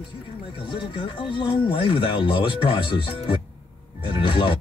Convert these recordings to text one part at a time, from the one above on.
You can make a little go a long way with our lowest prices. Competitors lower?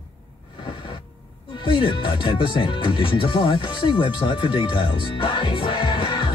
Beat it by 10%. Conditions apply. See website for details.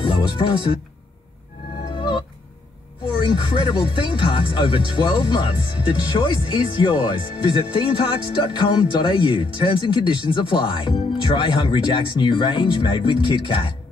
Lowest prices. For incredible theme parks over 12 months, the choice is yours. Visit themeparks.com.au. Terms and conditions apply. Try Hungry Jack's new range made with KitKat.